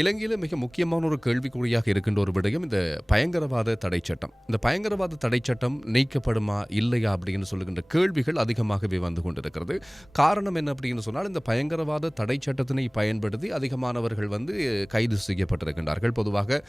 இலங்கையில் மிக முக்கியமான ஒரு கேள்விக்குறியாக இருக்கின்ற ஒரு விடயம் இந்த பயங்கரவாத தடை சட்டம். இந்த பயங்கரவாத தடை சட்டம் நீக்கப்படுமா இல்லையா அப்படின்னு சொல்லுகின்ற கேள்விகள் அதிகமாகவே வந்து கொண்டிருக்கிறது. காரணம் என்ன அப்படின்னு சொன்னால் இந்த பயங்கரவாத தடை சட்டத்தினை பயன்படுத்தி அதிகமானவர்கள் வந்து கைது செய்யப்பட்டிருக்கின்றார்கள். பொதுவாக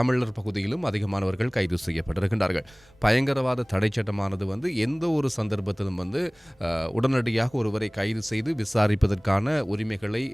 தமிழர் பகுதியிலும் அதிகமானவர்கள் கைது செய்யப்பட்டிருக்கின்றார்கள். பயங்கரவாத தடை சட்டமானது வந்து எந்த ஒரு சந்தர்ப்பத்திலும் வந்து உடனடியாக ஒருவரை கைது செய்து விசாரிப்பதற்கான உரிமைகளை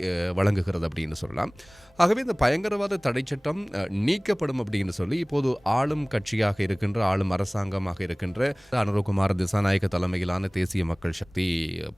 வழங்குகிறது அப்படின்னு சொல்லலாம். ஆகவே இந்த பயங்கரவாத தடை சட்டம் நீக்கப்படும் அப்படின்னு சொல்லி இப்போது ஆளும் கட்சியாக இருக்கின்ற ஆளும் அரசாங்கமாக இருக்கின்ற அனுரகுமார் திசாநாயக தலைமையிலான தேசிய மக்கள் சக்தி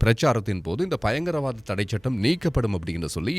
பிரச்சாரத்தின் போது இந்த பயங்கரவாத தடை சட்டம் நீக்கப்படும் அப்படின்னு சொல்லி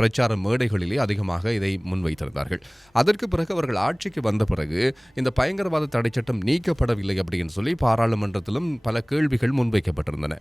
பிரச்சார மேடைகளிலே அதிகமாக இதை முன்வைத்திருந்தார்கள். அதற்கு பிறகு அவர்கள் ஆட்சிக்கு வந்த பிறகு இந்த பயங்கரவாத தடை சட்டம் நீக்கப்படவில்லை அப்படின்னு சொல்லி பாராளுமன்றத்திலும் பல கேள்விகள் முன்வைக்கப்பட்டிருந்தன.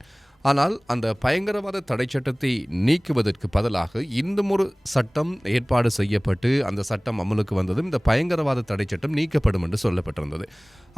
ஆனால் அந்த பயங்கரவாத தடை சட்டத்தை நீக்குவதற்கு பதிலாக இன்னும் ஒரு சட்டம் ஏற்பாடு செய்யப்பட்டு அந்த சட்டம் அமலுக்கு வந்ததும் இந்த பயங்கரவாத தடை சட்டம் நீக்கப்படும் என்று சொல்லப்பட்டிருந்தது.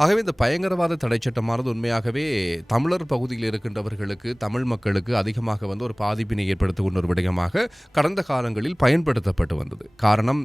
ஆகவே இந்த பயங்கரவாத தடை சட்டமானது உண்மையாகவே தமிழர் பகுதியில் இருக்கின்றவர்களுக்கு தமிழ் மக்களுக்கு அதிகமாக வந்து ஒரு பாதிப்பினை ஏற்படுத்துகின்ற ஒரு விடயமாக கடந்த காலங்களில் பயன்படுத்தப்பட்டு வந்தது. காரணம்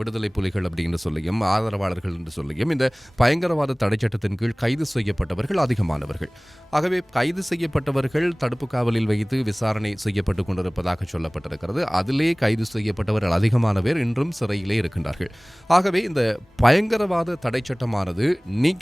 விடுதலை புலிகள் அப்படின்னு சொல்லியும் ஆதரவாளர்கள் என்று சொல்லியும் இந்த பயங்கரவாத தடை சட்டத்தின் கீழ் கைது செய்யப்பட்டவர்கள் அதிகமானவர்கள். ஆகவே கைது செய்யப்பட்டவர்கள் தடுப்பு காவலில் வைத்து விசாரணை செய்யப்பட்டு கொண்டிருப்பதாக சொல்லப்பட்டிருக்கிறது. அதிலே கைது செய்யப்பட்டவர்கள் அதிகமான பேர் இன்றும் சிறையிலே இருக்கின்றார்கள். ஆகவே இந்த பயங்கரவாத தடை சட்டமானது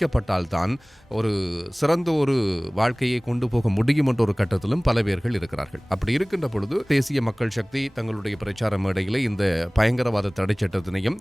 பாதிக்கப்பட்டால்தான் ஒரு சிறந்த ஒரு வாழ்க்கையை கொண்டு போக முடியும் என்ற ஒரு கட்டத்திலும் பல பேர்கள் இருக்கிறார்கள். அப்படி இருக்கின்ற பொழுது தேசிய மக்கள் சக்தி தங்களுடைய பிரச்சார மேடையிலே இந்த பயங்கரவாத தடை சட்டத்தினையும்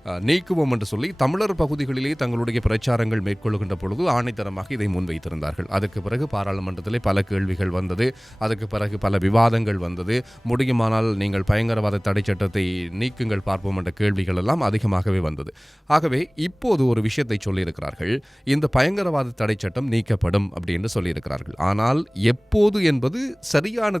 நீக்குவோம் என்று சொல்லி தமிழர் பகுதிகளிலே தங்களுடைய பிரச்சாரங்கள் மேற்கொள்கின்ற பொழுது ஆணைத்தரமாக இதை முன்வைத்திருந்தார்கள். அதுக்கு பிறகு பாராளுமன்றத்திலே பல கேள்விகள் வந்தது. அதுக்கு பிறகு பல விவாதங்கள் வந்தது. முடியுமானால் நீங்கள் பயங்கரவாத தடை சட்டத்தை நீக்குங்கள் பார்ப்போம் என்ற கேள்விகள் எல்லாம் அதிகமாகவே வந்தது. ஆகவே இப்போது ஒரு விஷயத்தை சொல்லியிருக்கிறார்கள். இந்த பயங்கரவாத தடை சட்டம் நீக்கப்படும் அப்படின்னு சொல்லியிருக்கிறார்கள். ஆனால் எப்போது என்பது சரியான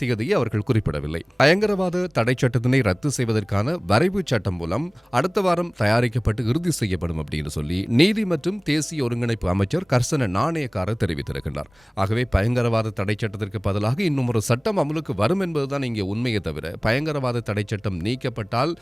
திகதியை அவர்கள் குறிப்பிடவில்லை. பயங்கரவாத தடை சட்டத்தினை ரத்து செய்வதற்கான வரைவு சட்டம் மூலம் அடுத்த வாரம் தயாரிக்கப்பட்டு இறுதி செய்யப்படும் அப்படின்னு சொல்லி நீதி மற்றும் தேசிய ஒருங்கிணைப்பு அமைச்சர் கர்சன நாணயக்காரர் தெரிவித்திருக்கின்றார். ஆகவே பயங்கரவாத தடை சட்டத்திற்கு பதிலாக இன்னும் ஒரு சட்டம் அமலுக்கு வரும் என்பதுதான் இங்கே உண்மையை தவிர பயங்கரவாத தடை சட்டம் நீக்கப்பட்டால்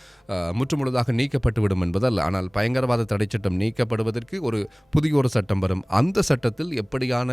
முற்றுமுழுதாக நீக்கப்பட்டுவிடும் என்பதல்ல. ஆனால் பயங்கரவாத தடை சட்டம் நீக்கப்படுவதற்கு ஒரு புதிய ஒரு சட்டம் வரும் அந்த சட்டத்தில் எப்படியான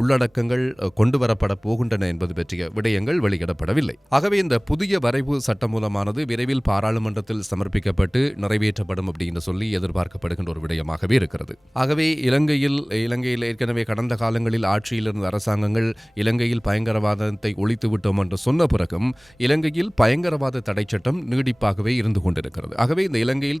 உள்ளடக்கங்கள் கொண்டு வரப்பட போகின்றன என்பது பற்றிய விடயங்கள் வெளியிடப்படவில்லை. ஆகவே இந்த புதிய வரைவு சட்டமூலமானது விரைவில் பாராளுமன்றத்தில் சமர்ப்பிக்கப்பட்டு நிறைவேற்றப்படும் அப்படின்னு சொல்லி எதிர்பார்க்கப்படுகின்ற ஒரு விடயமாகவே இருக்கிறது. ஆகவே இலங்கையில் இலங்கையில் ஏற்கனவே கடந்த காலங்களில் ஆட்சியில் இருந்த அரசாங்கங்கள் இலங்கையில் பயங்கரவாதத்தை ஒழித்து விட்டோம் என்று சொன்ன பிறகும் இலங்கையில் பயங்கரவாத தடை சட்டம் நீடிப்பாகவே இருந்து கொண்டிருக்கிறது. ஆகவே இந்த இலங்கையில்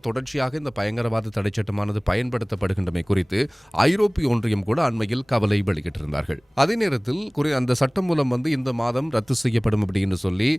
தொடர்ச்சியாக இந்த பயங்கரவாத தடை சட்டமானது பயன்படுத்தப்படுகின்றமை குறித்து ஐரோப்பிய ஒன்றியம் கூட அண்மையில் கவலை வெளியிட்டிருந்தார்கள். அதே நேரத்தில் குறி அந்த சட்டம் மூலம் வந்து இந்த மாதம் ரத்து செய்யப்படும் அப்படின்னு சொல்லி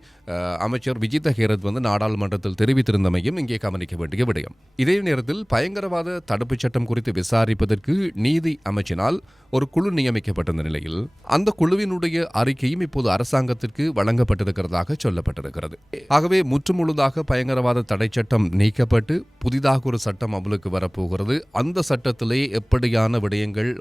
அமைச்சர் விஜித ஹேரத் வந்து நாடாளுமன்றத்தில் தெரிவித்திருந்தமையும் இங்கே கவனிக்க வேண்டிய விடயம். இதே நேரத்தில் பயங்கரவாத தடுப்புச் சட்டம் குறித்து விசாரிப்பதற்கு நீதி அமைச்சினால் ஒரு குழு நியமிக்கப்பட்டிருந்த நிலையில் அந்த குழுவினுடைய அறிக்கையும் இப்போது அரசாங்கத்திற்கு வழங்கப்பட்டிருக்கிறதாக சொல்லப்பட்டிருக்கிறது. ஆகவே முற்றுமுழுதாக பயங்கரவாத தடை சட்டம் நீக்கப்பட்டு புதிதாக ஒரு சட்டம் அமலுக்கு வரப்போகிறது. அந்த சட்டத்திலே எப்படியான விடயங்கள்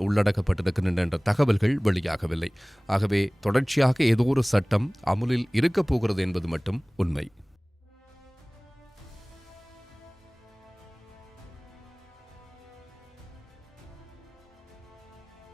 உள்ளடக்கப்பட்டிருக்கின்றன என்ற தகவல்கள் வெளியாகவில்லை. ஆகவே தொடர்ச்சியாக ஏதோ ஒரு சட்டம் அமுலில் இருக்கப் போகிறது என்பது மட்டும் உண்மை.